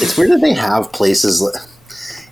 It's weird that they have places.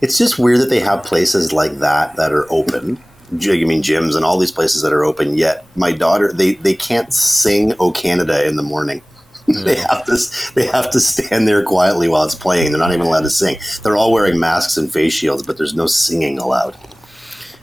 It's just weird that they have places like that that are open. I mean, gyms and all these places that are open. Yet my daughter, they they can't sing "O Canada" in the morning. they have to they have to stand there quietly while it's playing. They're not even allowed to sing. They're all wearing masks and face shields, but there's no singing allowed.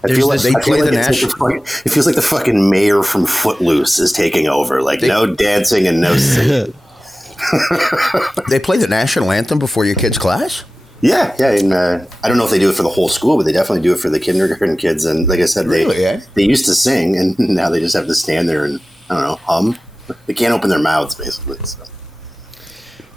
I There's feel like, they play like the it's like it feels like the fucking mayor from Footloose is taking over. Like no dancing and no singing. They play the national anthem before your kid's class. Yeah, yeah, and uh, I don't know if they do it for the whole school, but they definitely do it for the kindergarten kids. And like I said, they Really, eh? they used to sing, and now they just have to stand there and I don't know hum. They can't open their mouths basically. So.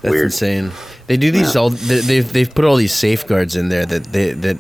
That's Weird. insane. They do these all. They, they've they've put all these safeguards in there that they that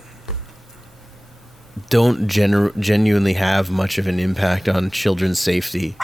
don't genu- genuinely have much of an impact on children's safety,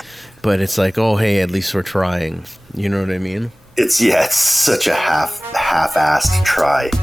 but it's like, oh hey, at least we're trying. You know what I mean? It's yeah, it's such a half half-assed try.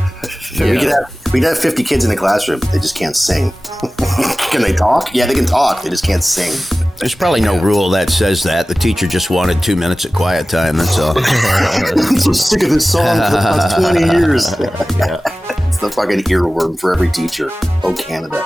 We Yeah. could have we could have fifty kids in the classroom, but they just can't sing. can they talk? Yeah, they can talk. They just can't sing. There's probably no rule that says that. The teacher just wanted two minutes of quiet time. That's all. I'm so sick of this song for the past twenty years. yeah, it's the fucking earworm for every teacher. Oh, Canada.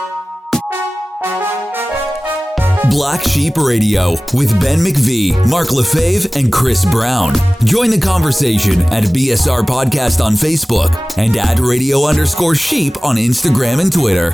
Black Sheep Radio with Ben McVee, Mark Lefebvre, and Chris Brown. Join the conversation at BSR Podcast on Facebook and at radio underscore sheep on Instagram and Twitter.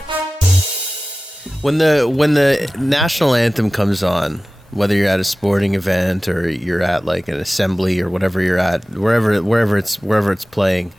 When the when the national anthem comes on, whether you're at a sporting event or you're at like an assembly or whatever you're at, wherever wherever it's wherever it's playing,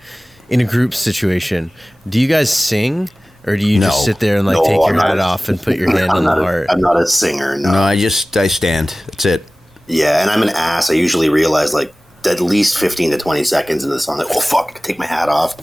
in a group situation, do you guys sing or do you just sit there and like No, take your I'm not hat a- off and put your hand I'm on the not, heart? a, I'm not a singer. No. No, I just I stand. That's it. Yeah, and I'm an ass. I usually realize like at least 15 to 20 seconds in the song, like, oh fuck, I take my hat off,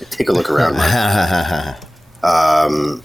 I take a look around. Um,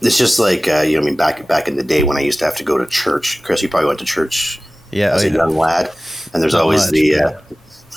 it's just like uh, you know, I mean, back back in the day when I used to have to go to church. Chris, you probably went to church Yeah, as oh, a yeah. young lad, and there's Not always much, the. but- Uh,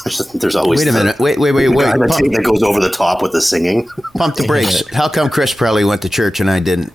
there's, there's always Wait a the- minute. Wait, wait, wait, the wait. guy that, Pump, that goes over the top with the singing. pump the brakes. How come Chris probably went to church and I didn't?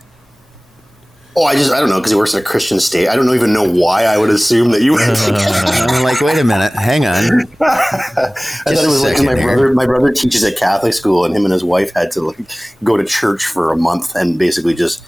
Oh, I just I don't know because he works at a Christian state. I don't even know why I would assume that you uh, went. to I'm like, wait a minute. Hang on. I thought it was like 'cause second my brother. My brother teaches at Catholic school, and him and his wife had to like go to church for a month and basically just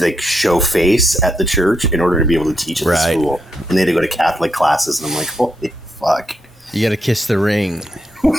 like show face at the church in order to be able to teach at Right. the school. And they had to go to Catholic classes, and I'm like, holy fuck. You got to kiss the ring.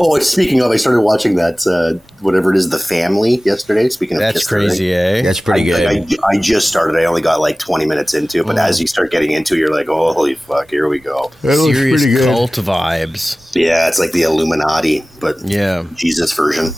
Oh, speaking of, I started watching that uh, whatever it is, The Family yesterday. Speaking of, That's Kiss the Ring. crazy, eh? That's pretty I, good. I, I just started. I only got like 20 minutes into it, but as you start getting into it, you're like, oh, holy fuck, here we go. Serious cult vibes. Yeah, it's like the Illuminati, but Yeah, Jesus version.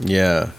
yeah,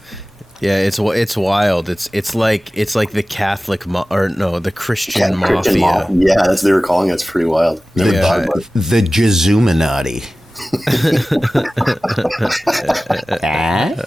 yeah. It's it's wild. It's it's like it's like the Catholic ma- or no, the Christian Christian mafia. mob. Yeah, that's what they were calling it. It's pretty wild. Never Yeah. thought about it. The Jazuminati. ah?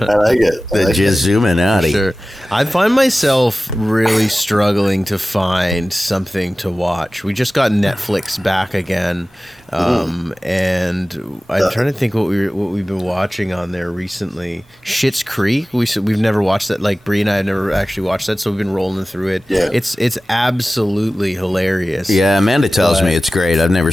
I like it. I The like it. Jazuminati. Sure. I find myself really struggling to find something to watch. We just got Netflix back again, um, and I'm trying to think what we what we've been watching on there recently. Schitt's Creek. We we've never watched that. Like Bree and I have never actually watched that, so we've been rolling through it. Yeah. It's it's absolutely hilarious. Yeah, Amanda tells But- me it's great. I've never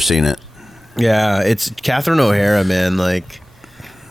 seen it. Yeah, it's Catherine O'Hara, man. Like,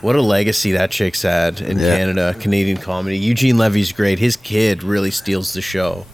what a legacy that chick's had in Yeah. Canada, Canadian comedy. Eugene Levy's great. His kid really steals the show.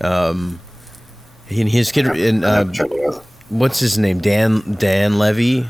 Um, and his kid, and uh, have to check it out. what's his name? Dan Dan Levy.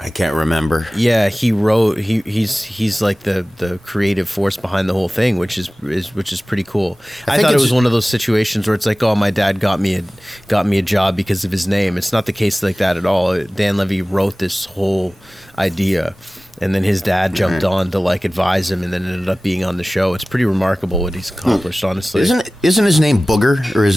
I can't remember. Yeah, he wrote. He he's he's like the the creative force behind the whole thing, which is is which is pretty cool. I, think thought it was one of those situations where it's like, oh, my dad got me a got me a job because of his name. It's not the case like that at all. Dan Levy wrote this whole idea, and then his dad jumped Mm-hmm. on to like advise him, and then ended up being on the show. It's pretty remarkable what he's accomplished, honestly. Isn't isn't his name Booger, or is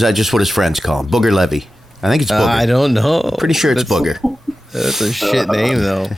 that just what his friends call him? Booger Levy. I think it's Uh, Booger. I don't know. Pretty sure it's That's- Booger. That's a shit name though.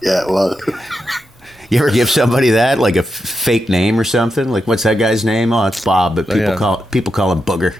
Yeah, well, You ever give somebody that, like a f- fake name or something? Like, what's that guy's name? Oh, it's Bob, but people yeah. call people call him Booger.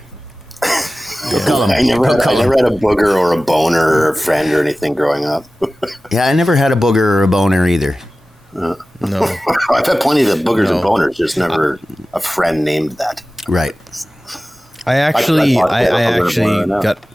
They'll call him, I never, they'll had, call I him- never had a booger or a boner or a friend or anything growing up. Yeah, I never had a booger or a boner either. No. I've had plenty of boogers and boners, just never a friend named that. Right. I actually, I- I I, I, thought I was actually uh, got.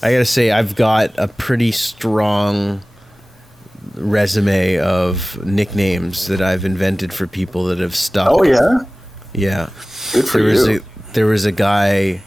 I gotta say, I've got a pretty strong resume of nicknames that I've invented for people that have stuck. Oh yeah, yeah. good for there was you. a there was a guy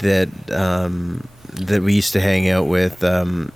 that um, that we used to hang out with, um,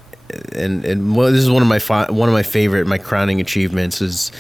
and and well, this is one of my fi- one of my favorite, my crowning achievements is,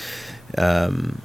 um,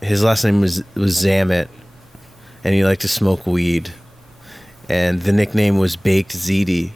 his last name was was Zamet, and he liked to smoke weed, and the nickname was Baked Ziti,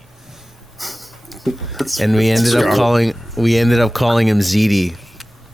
and we ended up calling we ended up calling him Ziti.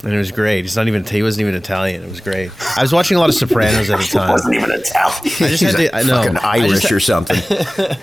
And it was great. He's not even. He wasn't even Italian. It was great. I was watching a lot of Sopranos at the time. He wasn't even Italian. I just He's had to. I know. fucking I Irish just- or something.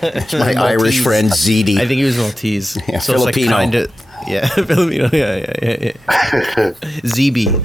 It's my Maltese. Irish friend Ziti. I think he was Maltese. Yeah, so it's like kinda, yeah, Filipino. Yeah, yeah, yeah. yeah. ZB.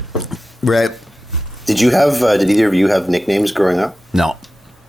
right? Did you have? Uh, did either of you have nicknames growing up? No.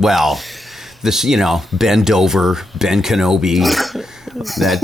Well, this, you know, Ben Dover, Ben Kenobi, that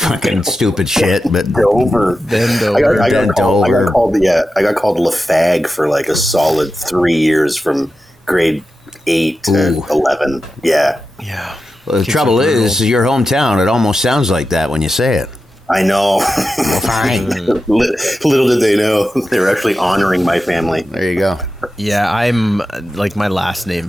fucking stupid shit. But Dover. Ben I got, I Ben got called. I Dover. got called. Yeah, I got called Lafag for like a solid three years from grade eight to Ooh. eleven. Yeah, Yeah. well, the Kids trouble are brutal. is, your hometown, it almost sounds like that when you say it. I know. Well, fine. Li- Little did they know they were actually honoring my family. there you go. Yeah, I'm uh, like my last name.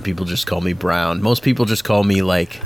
People just call me Brown. Most people just call me like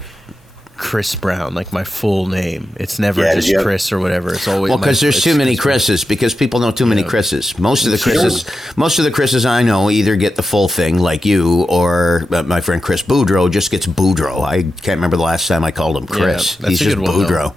Chris Brown, like my full name. It's never Yeah, just did you have- Chris or whatever. It's always Well, because there's too many Chris Chris's. Because people know too many Yeah. Chris's. Most of the Sure. Chris's, most of the Chris's I know either get the full thing, like you, or uh, my friend Chris Boudreau just gets Boudreau. I can't remember the last time I called him Chris. that's He's just good one, though. Boudreau.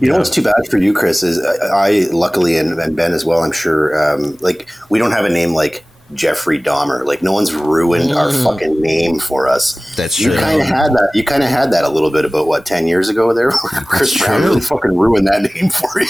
You know what's too bad for you, Chris, is I, I luckily and, and Ben as well. I'm sure. Um, like we don't have a name like Jeffrey Dahmer. Like no one's ruined our fucking name for us. Mm. That's you true. kind of had that. You kind of had that a little bit about what ten years ago there. Chris Brown really fucking ruined that name for you.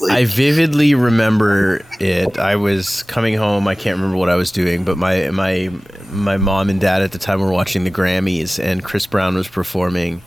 Like, I vividly remember it. I was coming home. I can't remember what I was doing, but my my my mom and dad at the time were watching the Grammys, and Chris Brown was performing.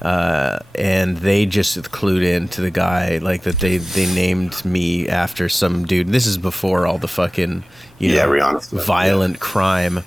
Uh, and they just clued in to the guy like that. They they named me after some dude. This is before all the fucking you Yeah, know Rihanna stuff, violent crime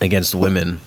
against women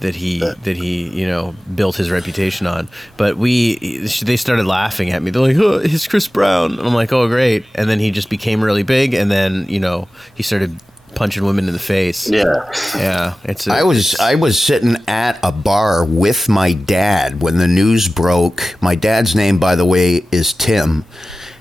that he that he you know built his reputation on. But we they started laughing at me. They're like, "Oh, it's Chris Brown." And I'm like, "Oh, great!" And then he just became really big, and then you know he started punching women in the face. yeah. yeah. It's a, I was I was sitting at a bar with my dad when the news broke. My dad's name, by the way, is Tim.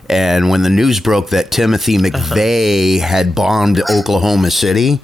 And when the news broke that Timothy uh-huh. McVeigh had bombed Oklahoma City,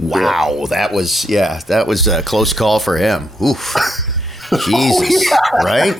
wow, that was yeah, that was a close call for him. Oof, oh, Jesus, right?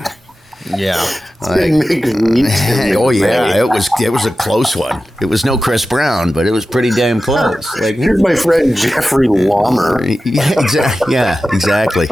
yeah. Like, oh yeah, it was it was a close one. It was no Chris Brown, but it was pretty damn close. Like Here's my friend Jeffrey Lahmer. yeah, exactly. Yeah, exactly.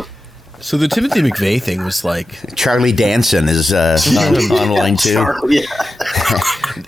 So the Timothy McVeigh thing was like Charlie Danson is uh, on, online too. Yeah.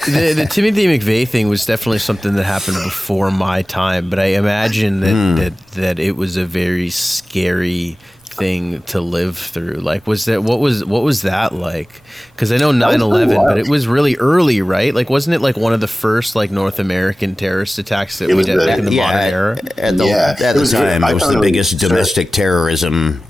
the, the Timothy McVeigh thing was definitely something that happened before my time, but I imagine that that, that it was a very scary thing to live through. Like, was that what was what was that like? Because I know 9-11, but it was really early, right? Like, wasn't it like one of the first like North American terrorist attacks that It we was did the- back in the yeah, modern era? at, at the, Yeah. at It the was- time, it was found the biggest domestic terrorism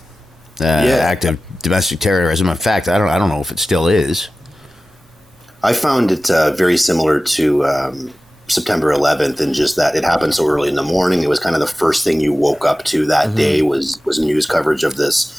uh, act of domestic terrorism. In fact, I don't I don't know if it still is. I found it uh, very similar to um, September 11th, and just that it happened so early in the morning. It was kind of the first thing you woke up to that day was was news coverage of this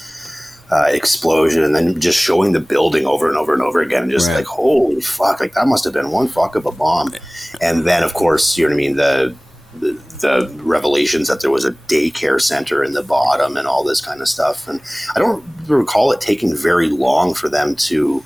uh, explosion, and then just showing the building over and over and over again. Just Right. like holy fuck, like that must have been one fuck of a bomb. And then, of course, you know what I mean the. The, the revelations that there was a daycare center in the bottom and all this kind of stuff, and I don't recall it taking very long for them to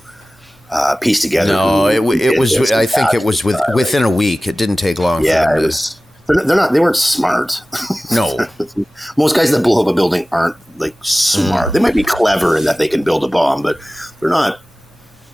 uh, piece together. No, who- it, who it was. I and think it was with, Uh, within a week. It didn't take long. yeah, for them to, was. They're they're not. They weren't smart. no. Most guys that blow up a building aren't like smart. They might be clever in that they can build a bomb, but they're not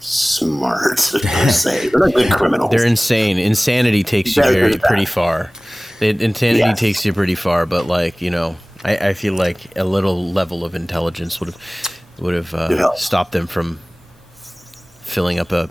smart per se. They're not good criminals. They're insane. Insanity takes you very pretty far. It, insanity Yes. takes you pretty far, but like you know, I, I feel like a little level of intelligence would have would have uh, helps. stopped them from filling up a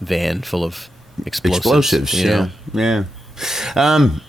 van full of explosives. explosives. you know? yeah, yeah. Um,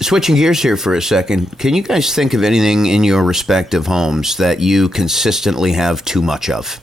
switching gears here for a second, can you guys think of anything in your respective homes that you consistently have too much of?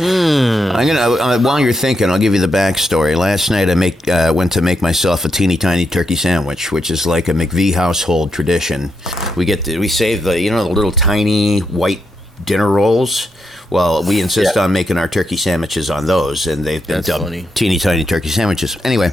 I'm gonna uh, while you're thinking, I'll give you the backstory. Last night, I make uh, went to make myself a teeny tiny turkey sandwich, which is like a McVie household tradition. We get to, we save the you know the little tiny white dinner rolls. Well, we insist Yeah. on making our turkey sandwiches on those, and they've been That's dubbed funny. teeny tiny turkey sandwiches. Anyway,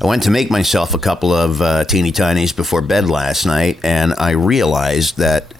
I went to make myself a couple of uh, teeny tinies before bed last night, and I realized that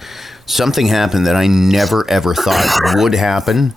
something happened that I never ever thought would happen.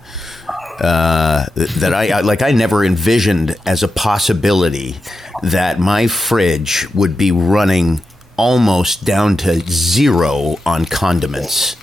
Uh, that I, I like, I never envisioned as a possibility that my fridge would be running almost down to zero on condiments.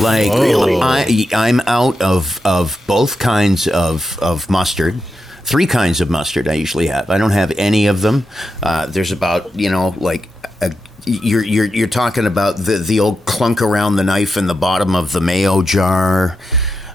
Like? I, I'm out of of both kinds of of mustard. Three kinds of mustard I usually have. I don't have any of them. Uh, there's about you know like a, you're you're you're talking about the the old clunk around the knife in the bottom of the mayo jar.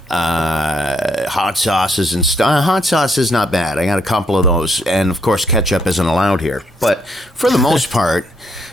Uh, hot sauces and stuff. Hot sauce is not bad. I got a couple of those, and of course, ketchup isn't allowed here. But for the most part,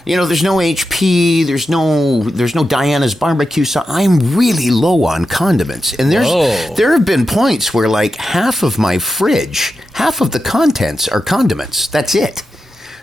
you know, there's no HP. There's no there's no Diana's barbecue. So I'm really low on condiments, and there's there have been points where like half of my fridge, half of the contents are condiments. That's it.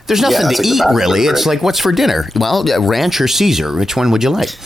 There's nothing that's to eat really. It's like what's for dinner? Well, ranch or Caesar. Which one would you like?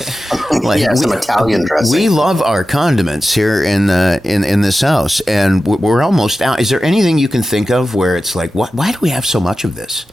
Like, Yeah, some Italian dressing. We love our condiments here in uh, in in this house, and we're- almost out. Is there anything you can think of where it's like, why, why do we have so much of this?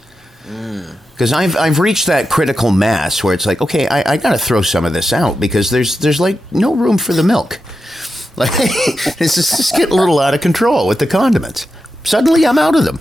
Because I've I've reached that critical mass where it's like, okay, I, I got to throw some of this out because there's there's like no room for the milk. Like it's just, it's getting a little out of control with the condiments. Suddenly, I'm out of them.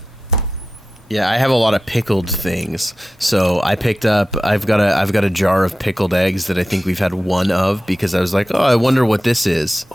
Yeah, I have a lot of pickled things. So I picked up. I've got a. I've got a jar of pickled eggs that I think we've had one of because I was like, oh, I wonder what this is.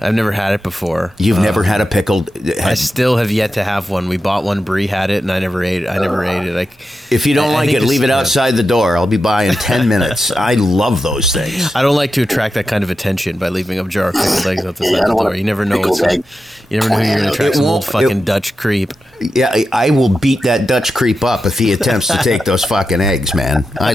I've never had it before. You've never um, had a pickled. I still have yet to have one. We bought one. Brie had it, and I never ate. it. I never ate it. Like, if you don't I- I like think it, leave it outside the door. I'll be by in ten minutes. I love those things. I don't like to attract that kind of attention by leaving a jar of pickled eggs out the Yeah, side I of don't the door. You never know what's. egg. You never know who you're going to attract. Some old fucking it- Dutch creep. Yeah, I, I will beat that Dutch creep up if he attempts to take those fucking eggs, man. I,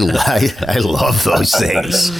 I, I love those things.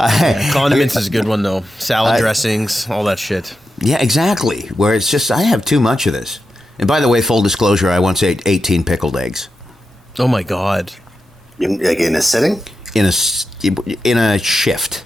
I- Condiments is a good one though. Salad I- dressings, all that shit. yeah, exactly. Where it's just I have too much of this. And by the way, full disclosure, I once ate 18 pickled eggs Oh my god. In, like in a sitting. in a s- in a shift.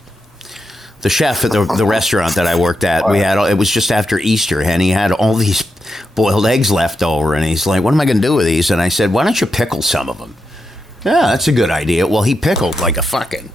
The chef at the, the restaurant that I worked at, we had it was just after Easter, and he had all these boiled eggs left over, and he's like, "What am I going to do with these?" And I said, "Why don't you pickle some of them?" Yeah, that's a good idea. Well, he pickled like a fucking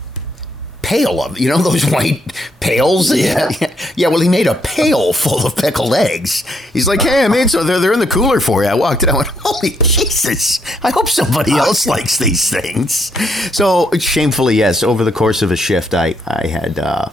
pail of you know those white pails. Yeah. yeah. Well, he made a pail full of pickled eggs. He's like, "Hey, I made so they're they're in the cooler for you." I walked in. I went, "Holy Jesus! I hope somebody else likes these things." So shamefully, yes. Over the course of a shift, I I had. uh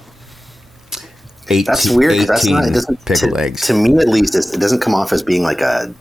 18, That's weird. That's not. It doesn't. pickled to, eggs. to me, at least, it doesn't come off as being like a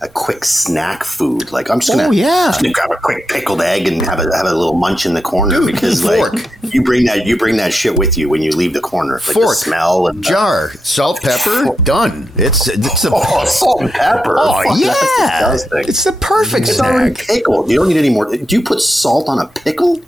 a quick snack food. Like I'm just gonna, Oh, yeah. just gonna grab a quick pickled egg and have a have a little munch in the corner Dude, because fork. like you bring that you bring that shit with you when you leave the corner. Like Fork, the smell and the- jar, salt, pepper, done. It's it's the Oh, salt and pepper. Oh Fuck, yeah, it's the perfect It's already snack. pickled. You don't need any more. Do you put salt on a pickle?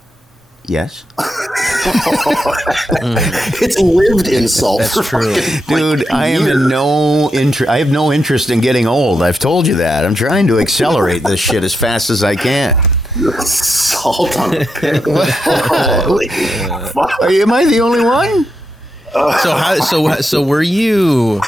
Yes, It's lived in salt. That's true. dude. like, I am in no interest. I have no interest in getting old. I've told you that. I'm trying to accelerate this shit as fast as I can. salt on a pickle. Holy fuck. Are am I the only one? So how so so were you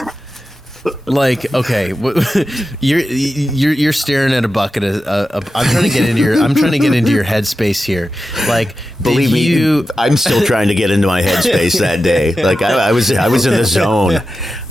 like okay you're you're you're staring at a bucket of uh, uh, I'm trying to get into your I'm trying to get into your headspace here like Believe did me, I'm still trying to get into my headspace that day. Like I, I was, I was in the zone.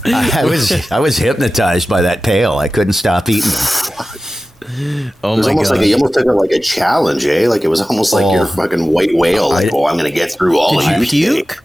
I, I was, I was hypnotized by that pail. I couldn't stop eating. them. oh It was my almost god like a, you almost took it like a challenge, eh? Like it was almost like Oh. your fucking white whale. Like, I- oh, I'm gonna get through all did of you you. puke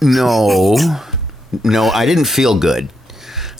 No, no, I didn't feel good.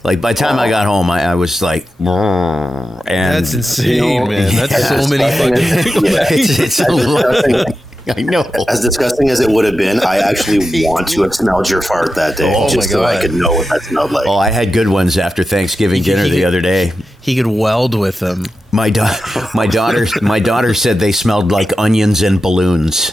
Like by the time I oh. got home, I, I was like, and that's insane you know, man that's yeah, so many fucking it's, it's a lot. I know. As disgusting as it would have been, I actually want to have smelled your fart that day, Oh my just so I could know what that smelled like. Oh, I had good ones after Thanksgiving dinner the other day. he could weld with them My da- my daughter, my daughter said they smelled like onions and balloons.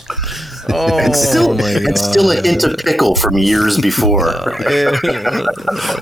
Oh, It's still my it's still a hint of pickle from years before.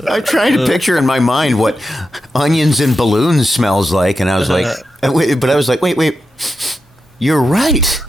I tried to picture in my mind what onions and balloons smells like, and I was like, but I was like, wait, wait, you're right.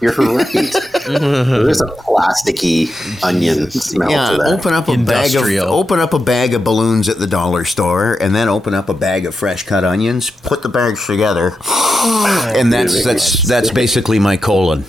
You're right. There's a plasticky onion smell Yeah, to that. open up a bag of open up a bag of balloons at the dollar store, and then open up a bag of fresh cut onions. Put the bags together, and that's that's that's basically my colon.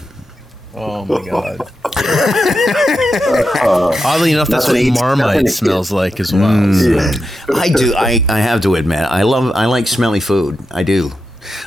Oh my god. Oddly enough, that's what Nothing eats- Marmite nothing- smells like as well. so. I do. I, I have to admit, I love. I like smelly food. I do.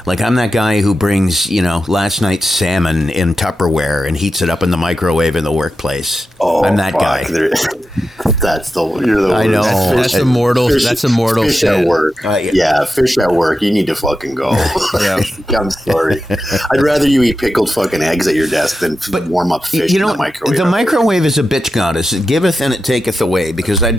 Like I'm that guy who brings, you know, last night's salmon in Tupperware and heats it up in the microwave in the workplace. Oh, I'm that fuck. guy. There- That's the you're the I worst. know. That's Oh, a mortal. Fish- That's a mortal fish sin. at work. Uh, yeah. yeah. fish at work. You need to fucking go. Yeah. I'm sorry. I'd rather you eat pickled fucking eggs at your desk than f- warm up fish you know, in the microwave. the microwave is a bitch goddess. It giveth and it taketh away. Because I'd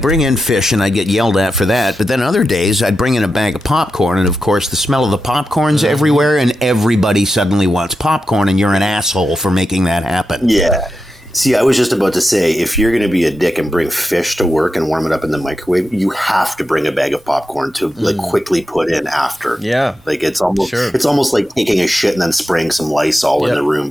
bring in fish and I'd get yelled at for that. But then other days I'd bring in a bag of popcorn, and of course the smell of the popcorn's Mm-hmm. everywhere, and everybody suddenly wants popcorn, and you're an asshole for making that happen. Yeah. See, I was just about to say, if you're going to be a dick and bring fish to work and warm it up in the microwave, you have to bring a bag of popcorn to like quickly put in after. Mm. Yeah. like it's almost Sure. it's almost like taking a shit and then spraying some Lysol in the room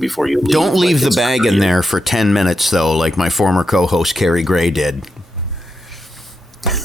before you leave. Don't leave the bag in brilliant. there for 10 minutes, though, like my former co host Carrie Gray did.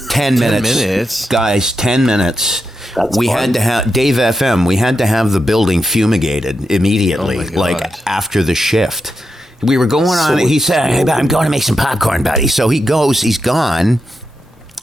10 minutes. minutes? Guys, 10 minutes. That's we fun. had to have Dave FM. We had to have the building fumigated immediately, Oh like after the shift. We were going on. So- He said, "Hey, I'm going to make some popcorn, buddy." So he goes. He's gone,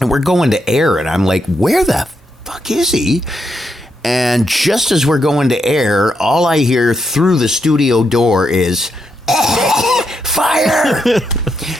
and we're going to air. And I'm like, "Where the fuck is he?" And just as we're going to air, all I hear through the studio door is fire.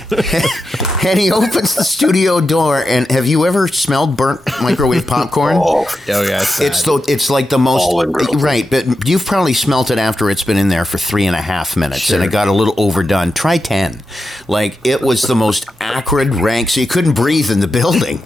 and he opens the studio door. And have you ever smelled burnt microwave popcorn? Oh, Oh yeah, it's, It's the it's like the most right, but you've probably smelt it after it's been in there for three and a half minutes, and it got a little overdone. Try ten, like it was the most acrid, rank. So you couldn't breathe in the building.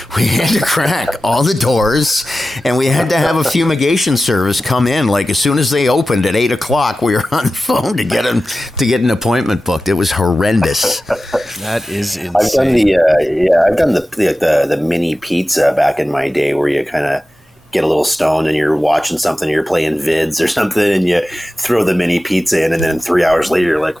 We had to crack all the doors, and we had to have a fumigation service come in. Like as soon as they opened at eight o'clock, we were on the phone to get him to get an appointment booked. It was horrendous. that is insane. I've done the uh, yeah, I've done the, the the the mini pizza back in my day where you kind of get a little stoned and you're watching something, you're playing vids or something, and you throw the mini pizza in, and then three hours later you're like,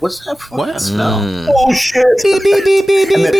"What's that fucking What? smell? Oh shit!" And then,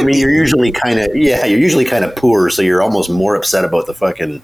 I mean, you're usually kind of yeah, you're usually kind of poor, so you're almost more upset about the fucking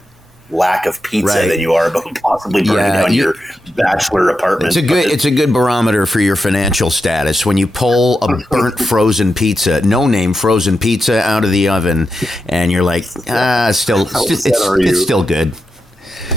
lack of pizza Right. than you are about possibly burning Yeah, down you- your bachelor apartment. It's a good it's a good barometer for your financial status when you pull a burnt frozen pizza, no name frozen pizza out of the oven, and you're like, ah, still How it's, upset it's, it's still good.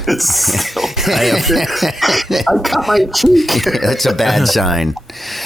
It's still- I cut my cheek. That's a bad sign.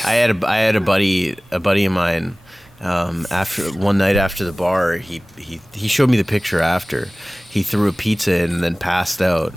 I had a I had a buddy a buddy of mine. Um, after one night after the bar, he, he he showed me the picture after. He threw a pizza in and then passed out,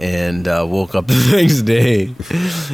and uh, woke up the next day,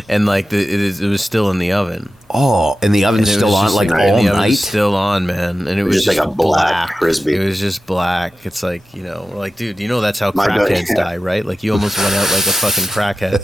and like the, it, is, it was still in the oven. Oh, and the oven's And still on like all was night. still on, man, and it was just just like a black black. Frisbee. It was just black. It's like you know, we're like, dude, you know that's how My crackheads yeah. die, right? Like you almost went out like a fucking crackhead.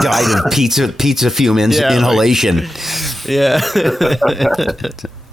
Died of pizza pizza fume in- Yeah, like- inhalation. yeah.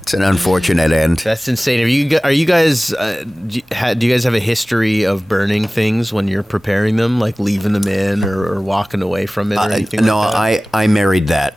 It's an unfortunate end. That's insane. Are you are you guys uh, do, you, ha, do you guys have a history of burning things when you're preparing them, like leaving them in or, or walking away from it or Uh, anything? no, like that? I I married that.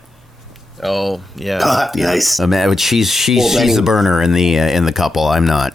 Oh yeah. Ah, nice. I mean, she's she's Well, she's Benny- the burner in the uh, in the couple. I'm not.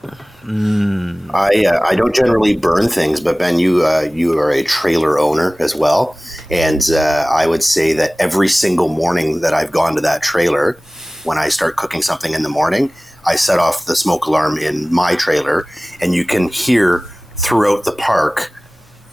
I uh, I don't generally burn things, but Ben, you uh, you are a trailer owner as well, and uh, I would say that every single morning that I've gone to that trailer, when I start cooking something in the morning, I set off the smoke alarm in my trailer, and you can hear throughout the park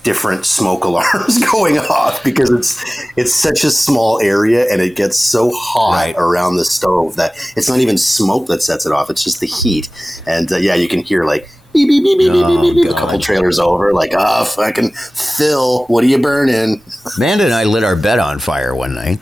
different smoke alarms going off because it's it's such a small area and it gets so hot Right. around the stove that it's not even smoke that sets it off it's just the heat and uh, yeah you can hear like beep beep beep beep beep beep, beep, beep, a couple trailers over like ah fucking Phil what are you burning Amanda and I lit our bed on fire one night.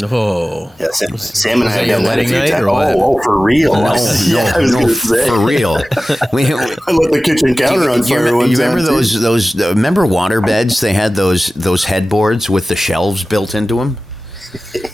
Oh. yeah Sam, Sam and was I that have done that a wedding few night times. or what? oh, oh for real No, yeah, I was no, gonna say. for real. We, we, I lit the kitchen counter on you, fire remember, one you time, remember too. those those uh, remember water beds? They had those those headboards with the shelves built into them.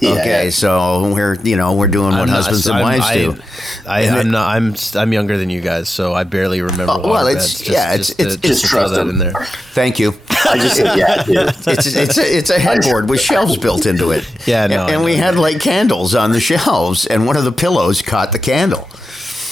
Yeah, okay, so we're you know we're doing what I'm not- husbands and wives I, do. I, I'm not. I'm I'm younger than you guys, so I barely remember. Oh, well, it's- beds. yeah, it's- to- it's- just it's to throw trust that in there. Thank you. I just said, yeah, dude. It's it's a, it's a headboard with shelves built into it. Yeah, no, and, I and we know. had like candles on the shelves, and one of the pillows caught the candle.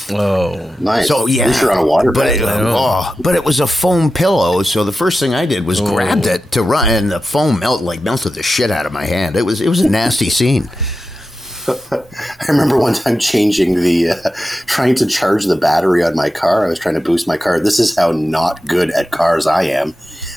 Oh, Nice. So yeah, At least you're on a water but bed. it, oh, but it was a foam pillow. So the first thing I did was Oh. grabbed it to run, and the foam melt like melted the shit out of my hand. It was it was a nasty scene. I remember one time changing the, uh, trying to charge the battery on my car. I was trying to boost my car. This is how not good at cars I am.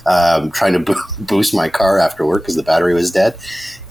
Um, trying to bo- boost my car after work because the battery was dead.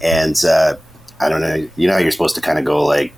And uh, I don't know, you know how you're supposed to kind of go like,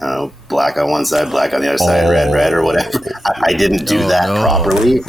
I don't know, black on one side, black on the other side, red, Oh. red, or whatever. I, I didn't do Oh, that no. properly.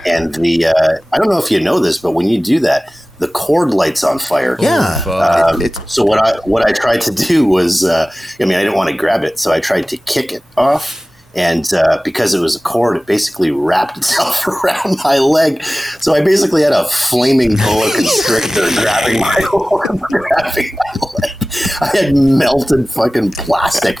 And the, uh, I don't know if you know this, but when you do that, the cord lights on fire. Yeah. Um, It's- so what I what I tried to do was, uh, I mean, I didn't want to grab it, so I tried to kick it off, and uh, because it was a cord, it basically wrapped itself around my leg. So I basically had a flaming boa constrictor grabbing my grabbing my leg. I had melted fucking plastic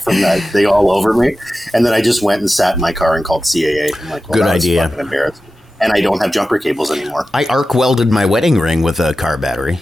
from that thing all over me, and then I just went and sat in my car and called CAA. I'm like, well, Good idea. fucking embarrassing. And I don't have jumper cables anymore. I arc welded my wedding ring with a car battery.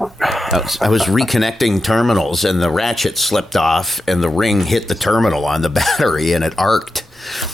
I was, I was reconnecting terminals, and the ratchet slipped off, and the ring hit the terminal on the battery, and it arced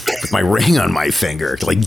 with my ring on my finger, like,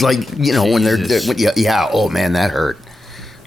like you know when they're, Jesus. when- yeah, yeah. Oh man, that hurt.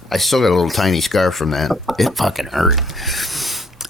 I still got a little tiny scar from that. It fucking hurt.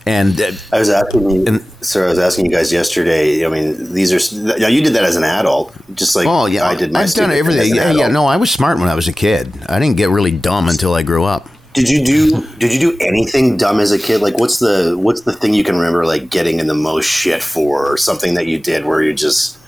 And uh, I was asking you, And- so I was asking you guys yesterday. I mean, these are now you did that as an adult, just like oh yeah, I did. My I've done everything. Yeah, yeah, no, I was smart when I was a kid. I didn't get really dumb until I grew up. Did you do? Did you do anything dumb as a kid? Like, what's the what's the thing you can remember like getting in the most shit for, or something that you did where you just,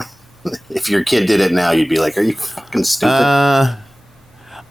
if your kid did it now, you'd be like, "Are you fucking stupid?" Uh,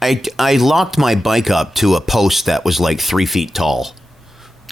I, I locked my bike up to a post that was like three feet tall.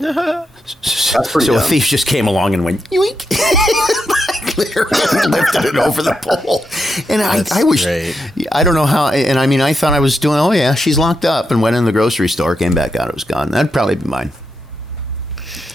That's pretty so a thief just came along and went yoink, lifted it over the pole, and I, I was great. I don't know how, and I mean I thought I was doing oh yeah she's locked up and went in the grocery store came back out it was gone that'd probably be mine.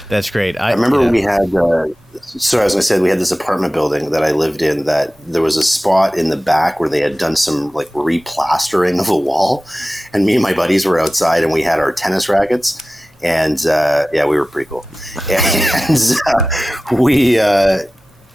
that's great. I, I remember yeah. we had, uh, so as I said, we had this apartment building that I lived in that there was a spot in the back where they had done some like replastering of a wall. And me and my buddies were outside and we had our tennis rackets. And uh, yeah, we were pretty cool. And uh, we, uh,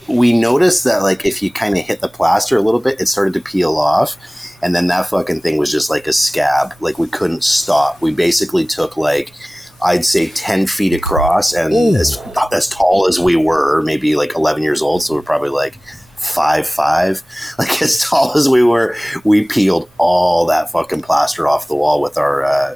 we noticed that like if you kind of hit the plaster a little bit, it started to peel off. And then that fucking thing was just like a scab. Like we couldn't stop. We basically took like, I'd say 10 feet across and as, as tall as we were, maybe like 11 years old. So we're probably like five, five, like as tall as we were, we peeled all that fucking plaster off the wall with our, uh,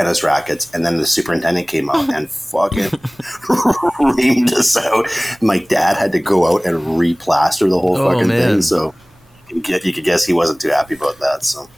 tennis rackets and then the superintendent came out and fucking reamed us out my dad had to go out and replaster the whole Oh, fucking man. thing so you could, get, you could guess he wasn't too happy about that so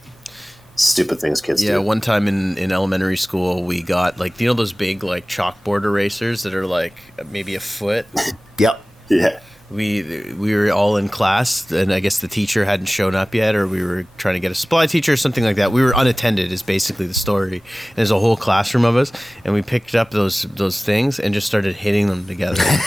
stupid things kids do. Yeah, do one time in, in elementary school, we got like you know those big like chalkboard erasers that are like maybe a foot. Yep. yeah we we were all in class, and I guess the teacher hadn't shown up yet, or we were trying to get a supply teacher or something like that. We were unattended, is basically the story. And there's a whole classroom of us, and we picked up those those things and just started hitting them together,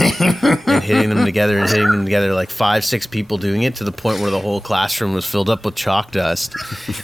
and hitting them together and hitting them together, like five six people doing it to the point where the whole classroom was filled up with chalk dust,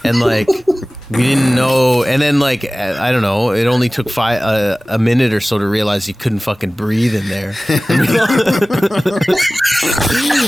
and like. We didn't know, and then like I don't know, it only took five uh, a minute or so to realize you couldn't fucking breathe in there.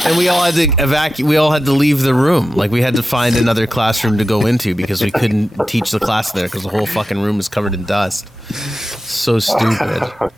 and we all had to evacuate. We all had to leave the room. Like we had to find another classroom to go into because we couldn't teach the class there because the whole fucking room was covered in dust. So stupid.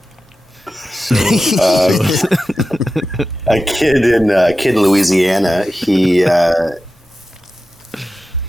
So a kid in uh, kid in Louisiana. He uh,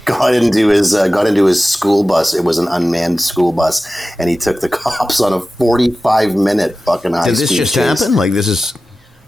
got into his uh, got into his school bus. It was an unmanned school bus, and he took the cops on a forty five minute fucking high Did this just chase. happen? Like this is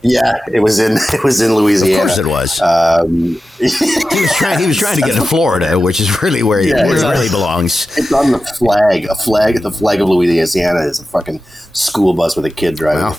Yeah, it was in it was in Louisiana. of course it was. Um, he was trying. He was trying to get to Florida, which is really where he, Yeah, where he yeah. really belongs. it's on the flag. A flag. The flag of Louisiana is a fucking school bus with a kid driving. Wow.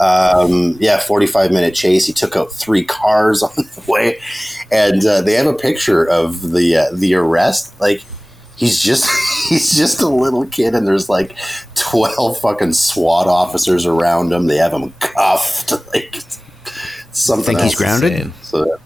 Um, yeah, 45 minute chase. He took out three cars on the way, and uh, they have a picture of the uh, the arrest. Like he's just he's just a little kid, and there's like twelve fucking SWAT officers around him. They have him cuffed. Like something. Think he's grounded? So,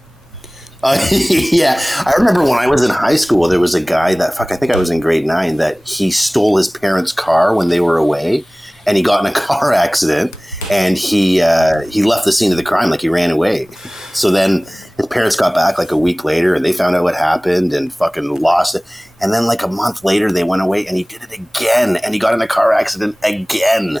uh, yeah, I remember when I was in high school, there was a guy that fuck. I think I was in grade nine that he stole his parents' car when they were away, and he got in a car accident, and he uh, he left the scene of the crime like he ran away. So then his parents got back like a week later, and they found out what happened and fucking lost it. And then like a month later, they went away, and he did it again, and he got in a car accident again,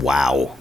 Wow.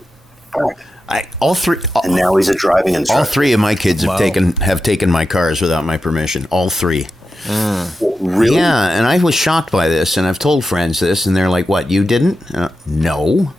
I all three and now he's a driving instructor. all three of my kids have Wow. taken have taken my cars without my permission. All three. Really? Yeah, and I was shocked by this, and I've told friends this, and they're like, "What? You didn't?" Uh, no.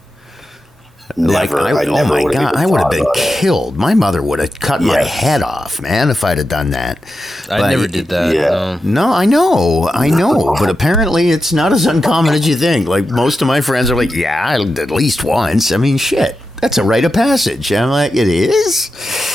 Never. Like, I, I oh my would've god, I would have been about it. killed. My mother would have cut my head off, man, if I'd have done that. I But- never did that. Yeah. no. No, I know, I know, but apparently it's not as uncommon as you think. Like most of my friends are like, "Yeah, at least once." I mean, shit, that's a rite of passage. I'm like, it is.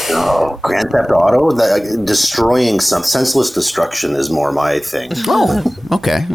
Oh, Grand Theft Auto, the, uh, destroying some senseless destruction is more my thing. Oh, okay.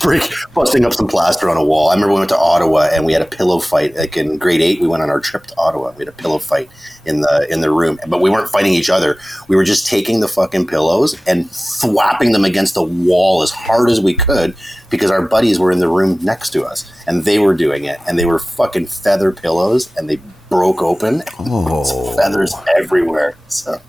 Break, busting up some plaster on a wall. I remember we went to Ottawa and we had a pillow fight. Like in grade eight, we went on our trip to Ottawa. We had a pillow fight in the in the room, but we weren't fighting each other. We were just taking the fucking pillows and thwapping them against the wall as hard as we could because our buddies were in the room next to us and they were doing it and they were fucking feather pillows and they broke open. Oh. feathers everywhere. So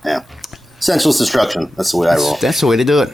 yeah, senseless destruction. That's the way I roll. That's the way to do it.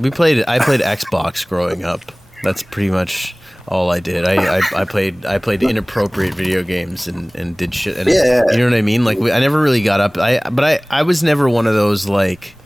We played. I played Xbox growing up. That's pretty much all I did. I, I, I played I played inappropriate video games and, and did shit. And Yeah. you know what I mean. Like we, I never really got up. I but I I was never one of those like,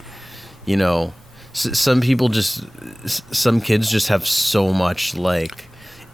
you know, s- some people just s- some kids just have so much like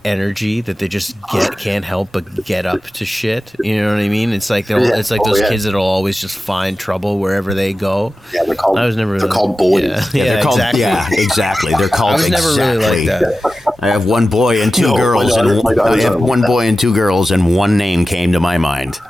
energy that they just get can't help but get up to shit. You know what I mean? It's like they'll, Yeah. it's like Oh, those yeah. kids that'll always just find trouble wherever they go. Yeah, they're called. I was never. They're really- called bullies. Yeah, Yeah, yeah, they're called. exactly. Yeah, exactly. They're called. I was never exactly. really like that. I have one boy and two No, girls, daughter- and my I have not one like boy and two girls, and one name came to my mind,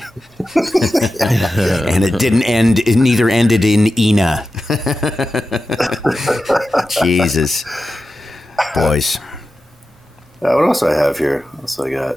and it didn't end. It neither ended in Ina. Jesus, boys. Uh, what else do I have here? What else I got?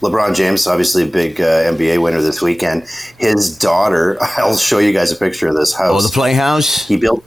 LeBron James, obviously a big uh, NBA winner this weekend. His daughter, I'll show you guys a picture of this house. Oh, the Playhouse. he built.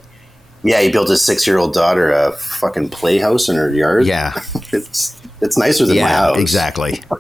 Yeah, he built his six-year-old daughter a fucking playhouse in her yard. Yeah, it's it's nicer than my yeah, house. exactly.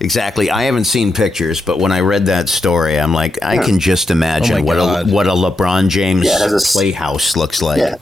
Exactly. I haven't seen pictures, but when I read that story, I'm like, I can just imagine Oh my what a what a LeBron James Yeah, it has a s- playhouse looks like. Yeah,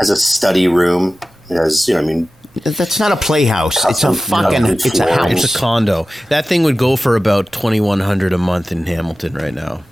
has a study room. It has you know, I mean, That's not a playhouse. It's a fucking. no, It's a house. It's a condo. That thing would go for about twenty one hundred a month in Hamilton right now,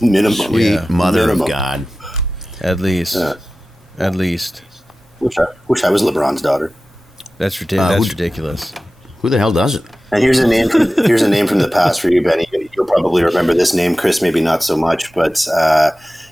minimum. Sweet Yeah. mother Minimum. of God. at least. Yeah. At least. Wish I, wish I was LeBron's daughter. That's ridiculous. Uh, That's who'd- ridiculous. Who the hell does it? And here's a name. From, here's a name from the past for you, Benny. You'll probably remember this name, Chris. Maybe not so much, but uh,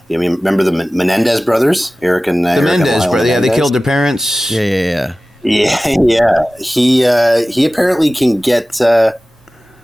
you mean remember the Menendez brothers, Eric and uh, The Eric and Mendez Lyle brother. Yeah, they killed their parents. Yeah, yeah, yeah. Yeah, yeah. He uh, he apparently can get, uh,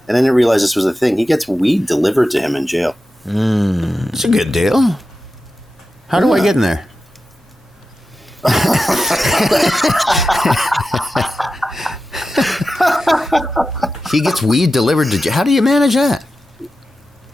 and I didn't realize this was a thing. He gets weed delivered to him in jail. It's a good deal. How do I get in there? he gets weed delivered to. How do you manage that?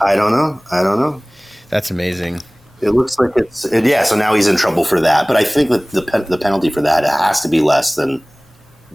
I don't know. I don't know. That's amazing. It looks like it's it, yeah. So now he's in trouble for that. But I think that the pen, the penalty for that it has to be less than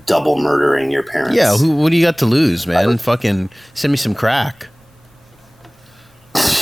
double murdering your parents. Yeah, who, what do you got to lose, man? Fucking send me some crack.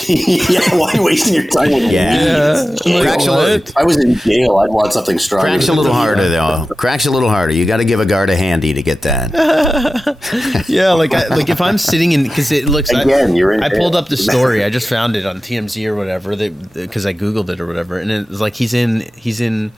yeah. Why are you wasting your time with Yeah. weed? I'm Cracks a little, I was in jail, I'd want something stronger. cracks a little harder though. Cracks a little harder. You got to give a guard a handy to get that. Yeah, like I, like if I'm sitting in because it looks I- Again, you're in I pulled up the story. I just found it on TMZ or whatever because I googled it or whatever, and it was like he's in he's in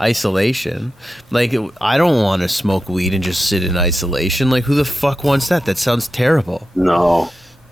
isolation. Like I don't want to smoke weed and just sit in isolation. Like who the fuck wants that? That sounds terrible. No.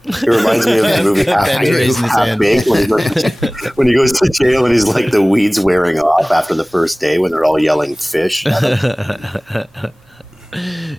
It reminds me of the movie Half, Ben's raising Half. Baked when, he goes, when he goes to jail and he's like the weeds wearing off after the first day when they're all yelling fish.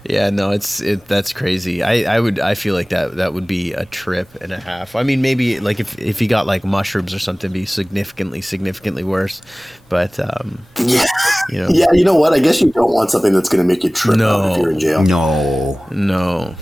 Yeah, no, it's it. That's crazy. I, I would I feel like that that would be a trip and a half. I mean, maybe like if if you got like mushrooms or something, it'd be significantly significantly worse. But um, Yeah. you know, Yeah, you know what? I guess you don't want something that's going to make you trip No. out if you're in jail. No. no,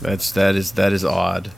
that's that is that is odd.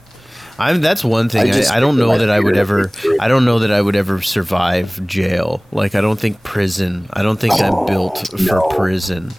I'm that's one thing. I I, I, don't know that that I would ever. I don't know that I would ever survive jail. Like I don't think prison. I don't think I'm built oh, for no. prison.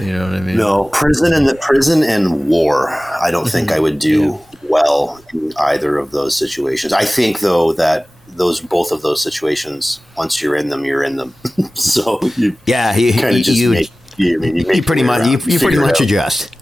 You know what I mean? No, prison and the prison and war. I don't think mm-hmm. I would do well in either of those situations. I think though that those both of those situations, once you're in them, you're in them. so you Yeah, you, kind you, of just you, make you, I mean, you, make you pretty much uh, you, you pretty figure it much out. adjust.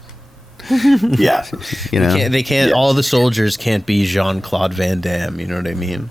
Yeah, You know. Can't, they can't. Yeah. All the soldiers can't be Jean Claude Van Damme. You know what I mean?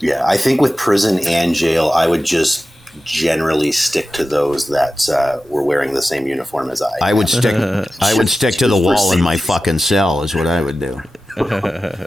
yeah. I think with prison and jail, I would just generally stick to those that uh, were wearing the same uniform as I. I would stick. I would stick to the wall in my fucking cell. Is what I would do.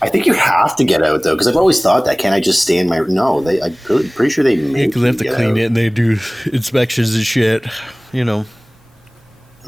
I think you have to get out though, because I've always thought that. Can't I just stay in my? No, they. I'm pretty, pretty sure they make Because they have to clean out. it and they do inspections and shit. You know,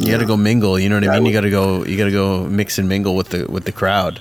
you got to go mingle. You know what I Yeah, mean? You got to go. You got to go mix and mingle with the with the crowd.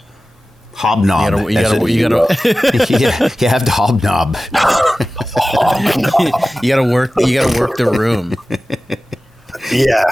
Hobnob. You gotta, you gotta, you gotta, yeah, you have to hobnob. you gotta work. You gotta work the room. Yeah,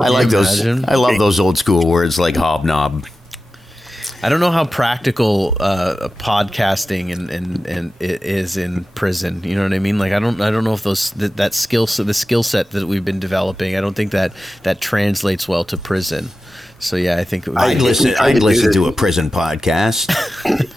I like those. I love those old school words like hobnob. I don't know how practical uh, podcasting and, and, and it is in prison. You know what I mean? Like I don't I don't know if those that, that skill set the skill set that we've been developing. I don't think that that translates well to prison. So yeah, I think it would I'd listen. I'd listen to a prison podcast.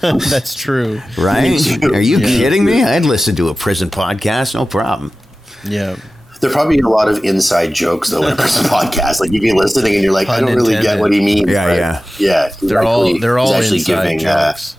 that's true. Right? Are you Yeah. kidding me? I'd listen to a prison podcast. No problem. Yeah. There are probably a lot of inside jokes though in a prison podcast. Like you'd be listening and you're like, I don't really get what he means. Yeah, but yeah. yeah. They're all they're all actually inside giving, uh, jokes.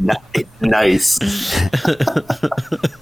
ni- nice.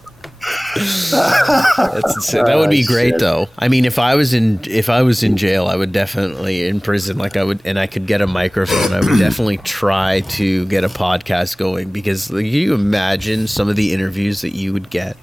That's, that would be great shit. though. I mean, if I was in if I was in jail, I would definitely in prison. Like I would, and I could get a microphone. I would definitely try to get a podcast going because like, can you imagine some of the interviews that you would get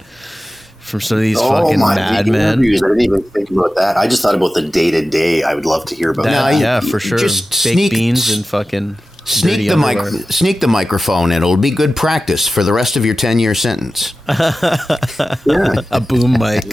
from some of these oh, fucking Oh the madmen? interviews. I didn't even think about that. I just thought about the day to day. I would love to hear about That, that. No, you- yeah, for sure. just Fake sneak- beans and fucking Sneak the mic- sneak the microphone, and it'll be good practice for the rest of your ten year sentence. Yeah. a boom mic.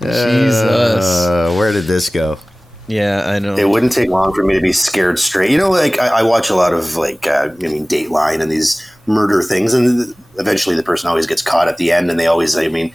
Jesus. Uh, where did this go? Yeah, I know. It wouldn't take long for me to be scared straight. You know, like I, I watch a lot of like uh, I mean Dateline and these murder things, and eventually the person always gets caught at the end, and they always I mean,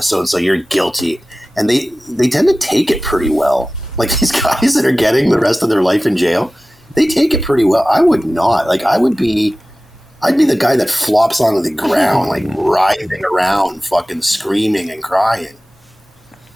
so and so you're guilty, and they they tend to take it pretty well. Like these guys that are getting the rest of their life in jail, they take it pretty well. I would not. Like I would be. I'd be the guy that flops onto the ground, like writhing around, fucking screaming and crying.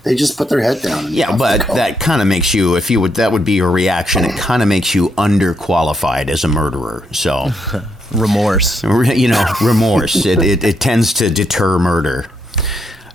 They just put their head down. Yeah, but that kind of makes you, if you would, that would be your reaction. It kind of makes you underqualified as a murderer. So, Remorse. you know, remorse. It, it, it tends to deter murder.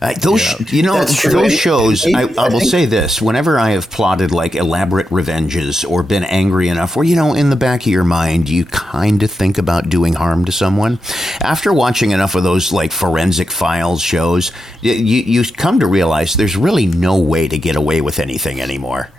Uh, those, you know, those shows. I, I- I will say this: whenever I have plotted like elaborate revenges or been angry enough, where you know, in the back of your mind, you kind of think about doing harm to someone. After watching enough of those like forensic files shows, you you come to realize there's really no way to get away with anything anymore.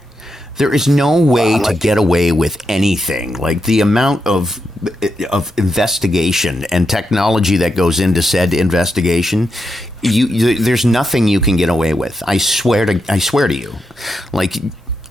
There is no way Wow, to get away with anything. Like the amount of of investigation and technology that goes into said investigation, you, you there's nothing you can get away with. I swear to I swear to you. Like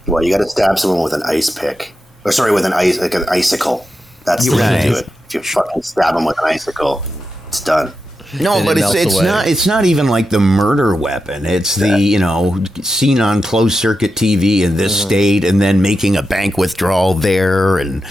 Well, you got to stab someone with an ice pick, or sorry, with an ice like an icicle. That's the way to do it. If you fucking stab them with an icicle, it's done. No, And it but it's it's away. not it's not even like the murder weapon. It's the you know seen on closed circuit TV in this Mm-hmm. state, and then making a bank withdrawal there, and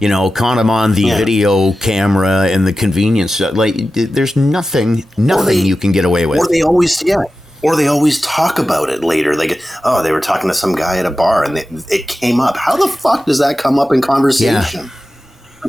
you know caught him on the Yeah. video camera and the convenience. Like there's nothing nothing they- you can get away with. Or they always yeah. Or they always talk about it later. Like, oh, they were talking to some guy at a bar, and they, it came up. How the fuck does that come up in conversation?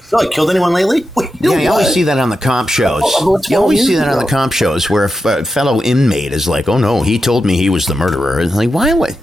So, I killed anyone lately? Wait, Yeah, you always see that on the comp shows. Oh, You always see years that on the ago. comp shows where a f- a fellow inmate is like, "Oh no, he told me he was the murderer." It's like, why would?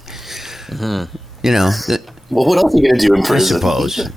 Mm-hmm. You know, th- Well, what else are you going to do in I prison? suppose.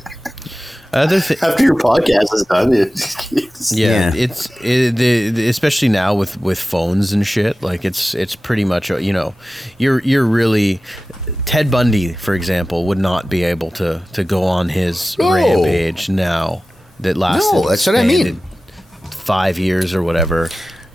Other thing. After your podcast is done, you Yeah, Yeah. it's it, the, the, especially now with with phones and shit. Like it's it's pretty much uh, you know, you're you're really Ted Bundy, for example, would not be able to to go on his No. rampage now that lasted. No, that's what I mean. Five years or whatever.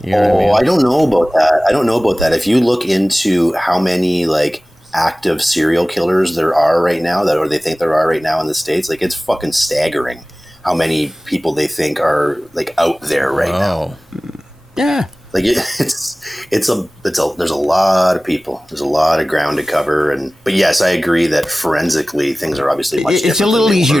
You know oh, what I mean? I don't know about that. I don't know about that. If you look into how many like active serial killers there are right now, that or they think there are right now in the states, like it's fucking staggering how many people they think are like out there right now. Oh, Yeah. Like it, it's it's a it's a there's a lot of people. There's a lot of ground to cover, and but yes, I agree that forensically things are obviously much. It's a little easier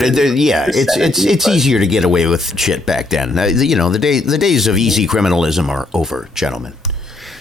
to, in yeah. It's it's it's but- easier to get away with shit back then. You know, the day the days of easy criminalism are over, gentlemen.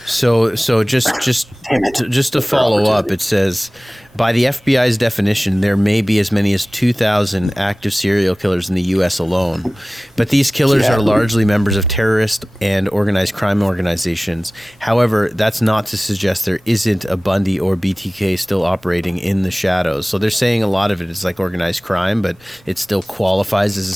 So so just just to, just to follow up, it says by the FBI's definition, there may be as many as 2,000 active serial killers in the U.S. alone, but these killers Yeah. are largely members of terrorist and organized crime organizations. However, that's not to suggest there isn't a Bundy or BTK still operating in the shadows. So they're saying a lot of it is like organized crime, but it still qualifies as a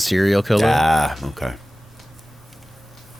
serial killer. Ah, okay.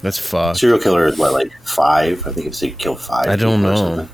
That's fucked. serial killer is what like five. I think it's they kill five. I don't know.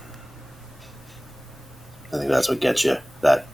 I think that's what gets you that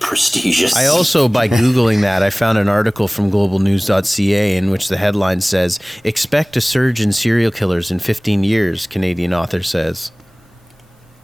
prestigious. I also, by Googling that, I found an article from globalnews.ca in which the headline says, Expect a surge in serial killers in 15 years, Canadian author says.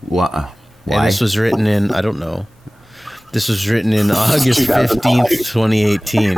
Why? And Why? this was written in, I don't know. This was written in August 15th, 2018.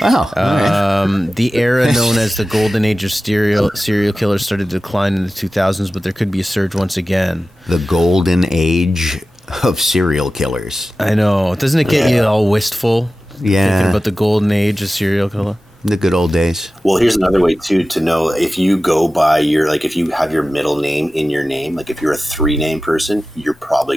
wow. right. Um, the era known as the golden age of serial, serial killers started to decline in the 2000s, but there could be a surge once again. the golden age of serial killers. I know. Doesn't it get you all wistful? Yeah. Thinking about the golden age of serial killer? The good old days. Well, here's another way too to know if you go by your like if you have your middle name in your name, like if you're a three name person, you're probably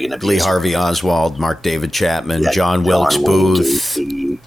going to be Lee a- Harvey Oswald, Mark David Chapman, yeah, John Wilkes Wilkes Booth.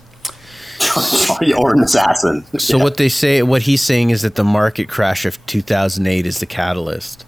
Booth, or an assassin. So what they say, what he's saying is that the market crash of 2008 is the catalyst.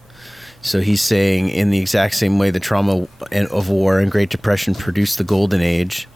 So he's saying, in the exact same way the trauma of war and Great Depression produced the golden age,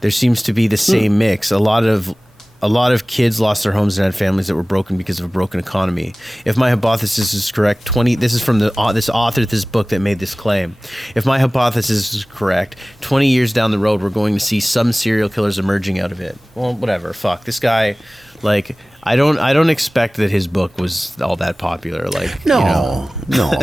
there seems to be the hmm. same mix. A lot of a lot of kids lost their homes and had families that were broken because of a broken economy. If my hypothesis is correct, 20 this is from the au- this author of this book that made this claim. If my hypothesis is correct, 20 years down the road we're going to see some serial killers emerging out of it. Well, whatever. Fuck. This guy like I don't I don't expect that his book was all that popular like you know. No, no.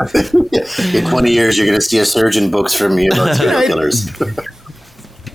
In 20 years, you're going to see a surge in books from you about serial killers.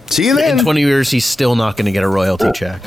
See you then. in 20 years he's still not going to get a royalty check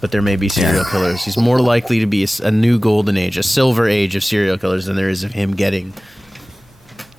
but there may be serial killers he's more likely to be a new golden age a silver age of serial killers than there is of him getting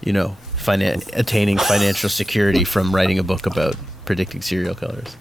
you know finan- attaining financial security from writing a book about predicting serial killers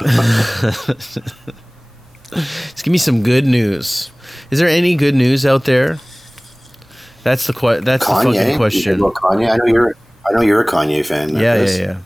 Just give me some good news. Is there any good news out there? That's the que- That's the fucking question. Kanye. I know you're. I know you're a Kanye fan. Yeah, yeah, yeah.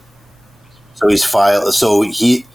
So he's filed. So he.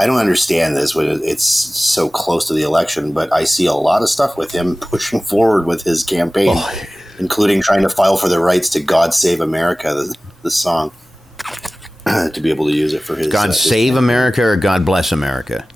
I don't understand this when it's so close to the election, but I see a lot of stuff with him pushing forward with his campaign, Oh. including trying to file for the rights to "God Save America," the, the song, to be able to use it for his. uh, God his save. America or God bless America.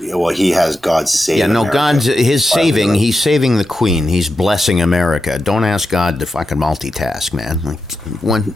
Yeah, Well, he has God save. Yeah, no, America. God's his saving. He's saving the Queen. He's blessing America. Don't ask God to fucking multitask, man. Like one,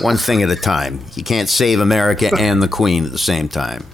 one thing at a time. You can't save America and the Queen at the same time.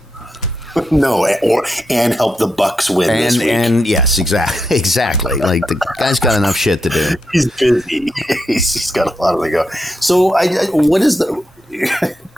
no, eh, or and help the Bucks win this And week. and yes, exactly, exactly. Like the guy's got enough shit to do. he's busy. he's, he's got a lot of to go. So, I, I what is the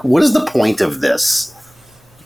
what is the point of this?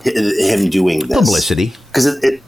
Hi- Him doing this Publicity. because it, it.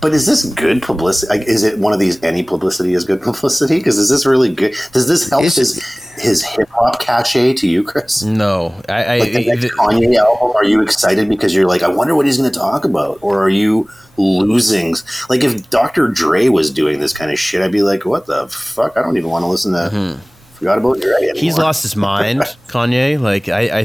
But is this good publicity? Like, is it one of these? Any publicity is good publicity? Because is this really good? Does this help Is- his his hip hop cachet to you, Chris? No, I, I Like the next Kanye album, are you excited because you're like, I wonder what he's going to talk about, or are you losing? Like if Dr. Dre was doing this kind of shit, I'd be like, what the fuck? I don't even want to listen to. Mm-hmm. Forgot about anymore. Mm-hmm. he's lost his mind, Kanye. Like I, I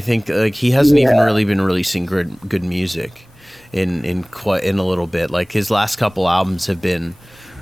think like he hasn't even really been releasing good good music in in quite in a little bit. Like his last couple albums have been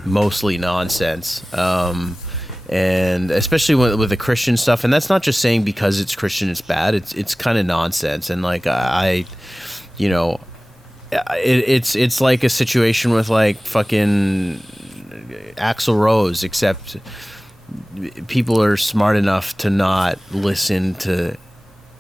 mostly nonsense. Um, and especially with, with the Christian stuff, and that's not just saying because it's Christian it's bad. It's it's kind of nonsense, and like I, you know, it, it's it's like a situation with like fucking Axl Rose, except people are smart enough to not listen to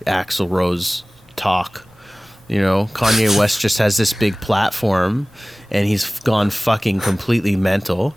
Axl Rose talk. You know, Kanye West just has this big platform, and he's gone fucking completely mental.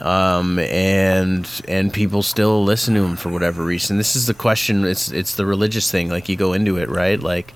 Um, and and people still listen to him for whatever reason. This is the question. It's it's the religious thing. Like you go into it, right? Like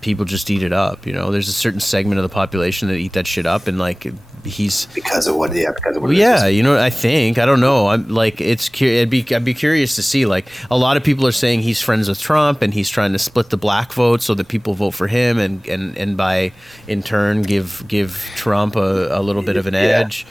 people just eat it up. You know, there's a certain segment of the population that eat that shit up, and like he's because of what yeah because of what yeah, you know, I think I don't know. I'm like it's I'd be I'd be curious to see. Like a lot of people are saying he's friends with Trump and he's trying to split the black vote so that people vote for him and and and by in turn give give Trump a, a little bit of an Yeah. edge.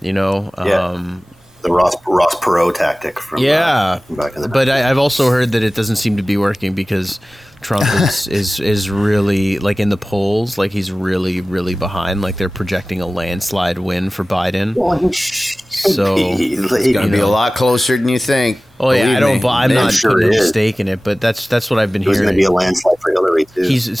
You know, Yeah. um, the Ross Ross Perot tactic from uh, yeah, from back in the but I, I've also heard that it doesn't seem to be working because Trump is, is is really like in the polls, like he's really really behind. Like they're projecting a landslide win for Biden. Well, So, be. it's Gonna be know. a lot closer than you think. Oh yeah, Believe I don't. me. I'm It not sure putting a stake in it, but that's that's what I've been hearing. There's going to be a landslide for Hillary too. He's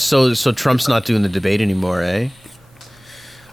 so so Trump's not doing the debate anymore, eh?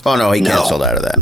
Oh no, he No. canceled out of that.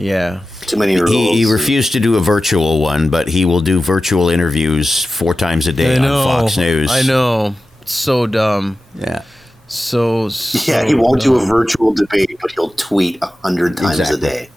Yeah. too many rules. He, he refused to do a virtual one, but he will do virtual interviews four times a day on Fox News. I know. It's so dumb. Yeah. So, so Yeah, he won't do a virtual debate, but he'll tweet a hundred times Exactly. a day.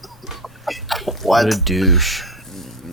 What What? a douche.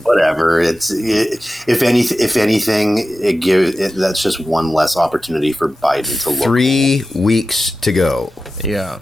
Whatever. It's it, if any if anything, it gives it, that's just one less opportunity for Biden to look. Three weeks to go. Yeah.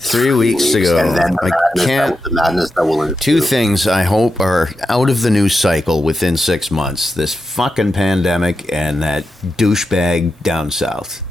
Three weeks to go. and then the I can't. that, the madness that will. Two things I hope are out of the news cycle within six months: this fucking pandemic and that douchebag down south.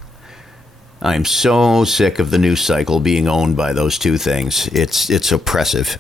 I'm so sick of the news cycle being owned by those two things. It's it's oppressive.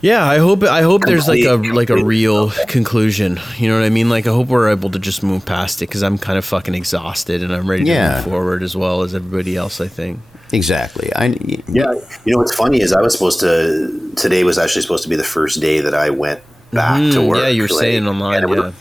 Yeah, I hope I hope there's like a like a real conclusion. You know what I mean? Like I hope we're able to just move past it because I'm kind of fucking exhausted and I'm ready to Yeah. move forward as well as everybody else. I think. Exactly. I Yeah, you know what's funny is I was supposed to today was actually supposed to be the first day that I went back to Mm, work. yeah, you were like, saying online. and Yeah.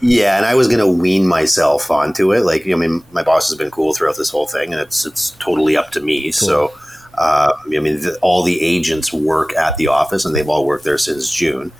Yeah, and I was gonna wean myself onto it. Like, I mean, my boss has been cool throughout this whole thing, and it's it's totally up to me. So, uh, I mean, the, all the agents work at the office, and they've all worked there since June.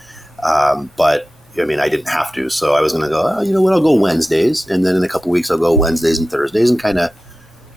Um, but I mean, I didn't have to, so I was gonna go. Oh, you know what? I'll go Wednesdays, and then in a couple weeks, I'll go Wednesdays and Thursdays, and kind of,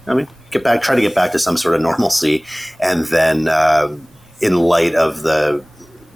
I mean, get back, try to get back to some sort of normalcy, and then um in light of the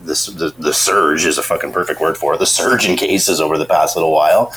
the, the the surge is a fucking perfect word for it. The surge in cases over the past little while.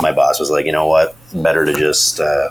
My boss was like, you know what, better to just uh,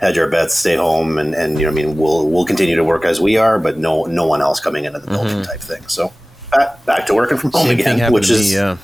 hedge our bets, stay home, and, and you know, I mean, we'll we'll continue to work as we are, but no no one else coming into the building type thing. So back, back to working from home Same again, which is me. Yeah.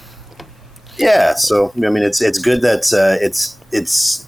yeah. So I mean, it's it's good that uh, it's it's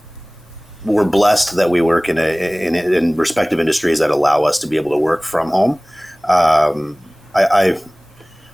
we're blessed that we work in a in, in respective industries that allow us to be able to work from home. Um, I, I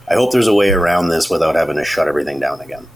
I hope there's a way around this without having to shut everything down again.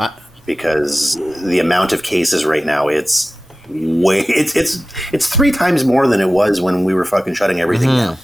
I- because the amount of cases right now, it's way it's it's it's three times more than it was when we were fucking shutting everything down.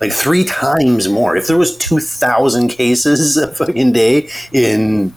Like three times more. If there was two thousand cases a fucking day in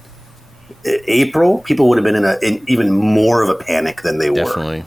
April, people would have been in, a, in even more of a panic than they were. Definitely.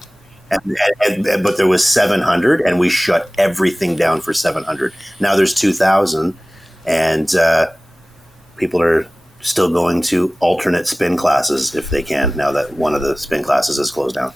And, and, and, but there was 700 and we shut everything down for 700 now there's 2000 and uh, people are still going to alternate spin classes if they can now that one of the spin classes is closed down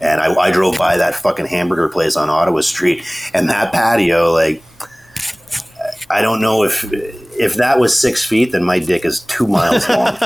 and I, I drove by that fucking hamburger place on ottawa street and that patio like i don't know if if that was six feet then my dick is two miles long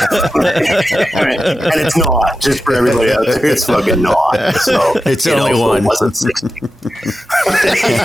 and it's not. Just for everybody out there, it's fucking not. So It's you only one. Wasn't sixty.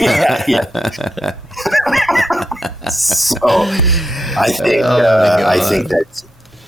yeah, yeah. so I think Oh, uh, I think that's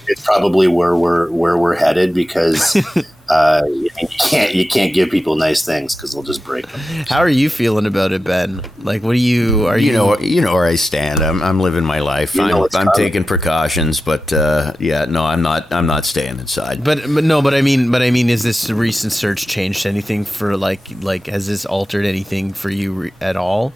it's probably where we're where we're headed because uh, you can't you can't give people nice things because they'll just break them. How are you feeling about it, Ben? Like, what do you are you? you know you know where I stand. I'm I'm living my life. You know I'm, I'm taking precautions, but uh, yeah, no, I'm not. I'm not staying inside. But but no, but I mean, but I mean, is this recent search changed anything for like like has this altered anything for you re- at all?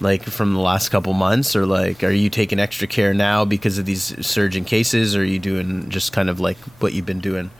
Like from the last couple months, or like, are you taking extra care now because of these surging cases, or are you doing just kind of like what you've been doing?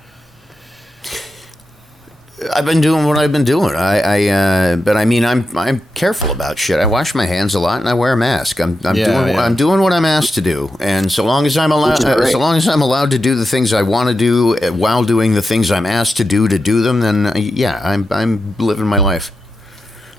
I've been doing what I've been doing. I, I uh, but I mean, I'm I'm careful about shit. I wash my hands a lot and I wear a mask. I'm I'm Yeah, doing yeah. I'm doing what I'm asked to do. And so long as I'm allowed, uh, so long as I'm allowed to do the things I want to do uh, while doing the things I'm asked to do to do them, then uh, yeah, I'm I'm living my life.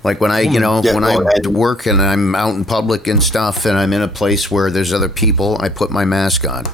Like when I, you know, Yeah, when I work and I'm out in public and stuff, and I'm in a place where there's other people, I put my mask on.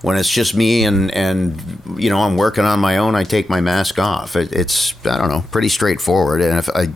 When it's just me and and you know I'm working on my own, I take my mask off. It, it's I don't know, pretty straightforward. And if I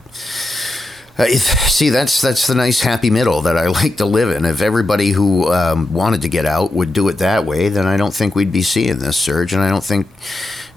Uh, see that's that's the nice happy middle that I like to live in. If everybody who um, wanted to get out would do it that way, then I don't think we'd be seeing this surge, and I don't think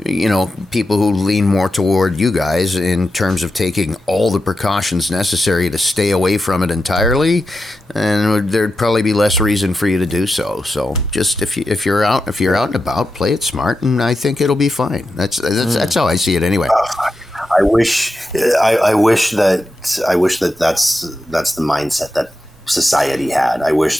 you know, people who lean more toward you guys in terms of taking all the precautions necessary to stay away from it entirely, and there'd probably be less reason for you to do so. So just if you if you're out if you're out and about, play it smart, and I think it'll be fine. That's that's, mm. that's how I see it anyway. Uh, I wish I, I wish that I wish that that's that's the mindset that society had. I wish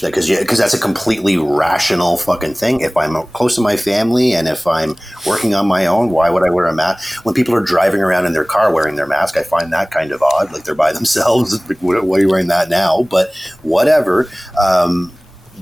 that because because that's a completely rational fucking thing. If I'm close to my family and if I'm working on my own, why would I wear a mask? When people are driving around in their car wearing their mask, I find that kind of odd. Like they're by themselves. Why are you wearing that now? But whatever. Um,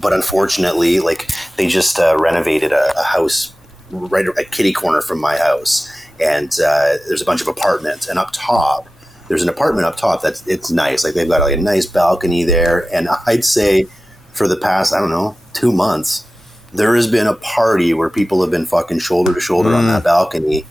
but unfortunately, like they just uh, renovated a, a house right at kitty corner from my house, and uh, there's a bunch of apartments, and up top there's an apartment up top that's it's nice. Like they've got like a nice balcony there, and I'd say for the past I don't know two months, there has been a party where people have been fucking shoulder to shoulder on that balcony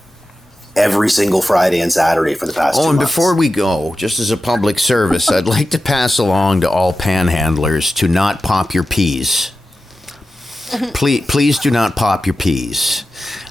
every single Friday and Saturday for the past. Oh, and months. before we go, just as a public service, I'd like to pass along to all panhandlers to not pop your peas. Please, please do not pop your peas.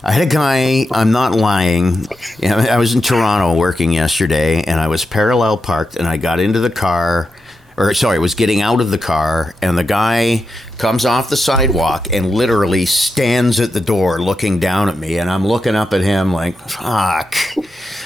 I had a guy, I'm not lying. I was in Toronto working yesterday and I was parallel parked and I got into the car, or sorry, was getting out of the car and the guy comes off the sidewalk and literally stands at the door looking down at me and I'm looking up at him like, fuck.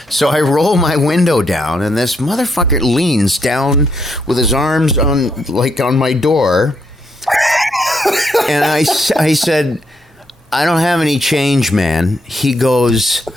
So I roll my window down and this motherfucker leans down with his arms on, like on my door and I, I said, I don't have any change, man. He goes,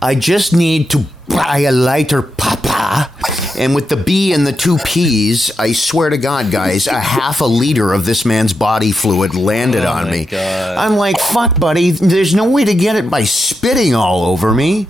I just need to buy a lighter, Papa. And with the B and the two P's, I swear to God, guys, a half a liter of this man's body fluid landed Oh on me. God. I'm like, fuck, buddy, there's no way to get it by spitting all over me.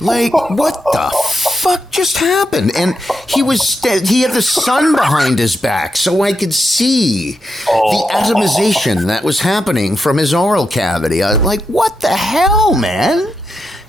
Like, what the fuck just happened? And he was he had the sun behind his back, so I could see the oh. atomization that was happening from his oral cavity. I was like, what the hell, man?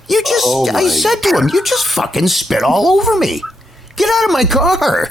You just, Oh I said to him, you just fucking spit all over me. Get out of my car.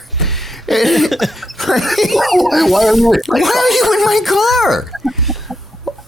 why, why are you? Why are you in my car?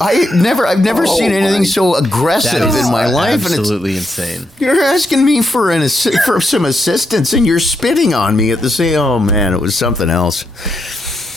I never, I've never Oh seen anything my- so aggressive That is in my life, and it's absolutely insane. you're asking me for an assi- for some assistance, and you're spitting on me at the same. Oh man, it was something else.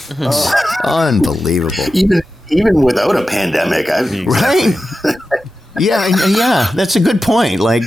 Unbelievable, Even even without a pandemic, I've right? Yeah, yeah, that's a good point. Like,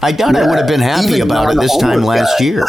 I doubt I would have been happy about it this time last guy. year.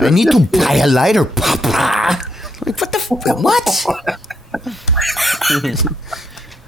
I need to buy a lighter, Papa. Like, what the f- what?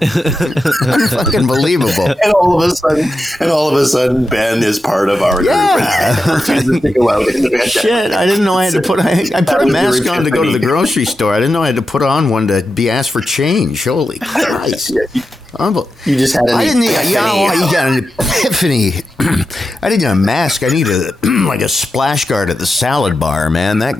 Fucking believable. and all of a sudden, and all of a sudden, Ben is part of our Yeah. group. Refuses to go out in the pandemic. Shit, I didn't know I had to put I, I put a mask on to go to the grocery store. I didn't know I had to put on one to be asked for change. Holy Christ! You just had an I didn't need. epiphany. Yeah, well, you got an epiphany. I didn't need a mask. I needed like a splash guard at the salad bar. Man, that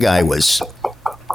guy was.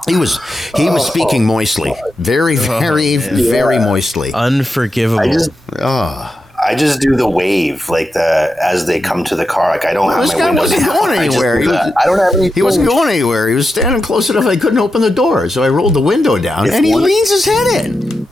He was he was oh. speaking moistly, very, oh, very, very Yeah. moistly. Unforgivable. I just, Oh, I just do the wave like the as they come to the car. Like I don't have This my guy windows wasn't down. going I anywhere. do He was- that. I don't have any. he wasn't going anywhere. He was standing close enough I couldn't open the door, so I rolled the window down, If and he one- leans his head in.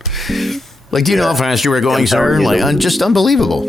Like, do you know how fast you were going, I'm sir? Like, un- just unbelievable.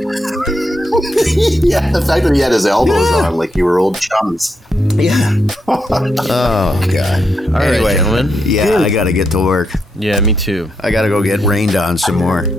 yeah, the fact that he had his elbows Yeah. on like you were old chums. Yeah. oh God. All right, anyway, gentlemen. yeah, I gotta get to work. Yeah, me too. I gotta go get rained on some more.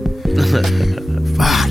Fuck.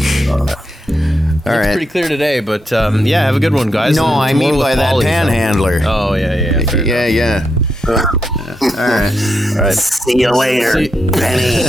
All It's right. pretty clear today, but um, yeah, have a good one, guys. No, And I mean by that panhandler. Oh yeah, yeah, fair yeah, yeah. All right. All right. See you later, See- Penny.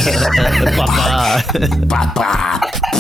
Bye-bye. Bye bye.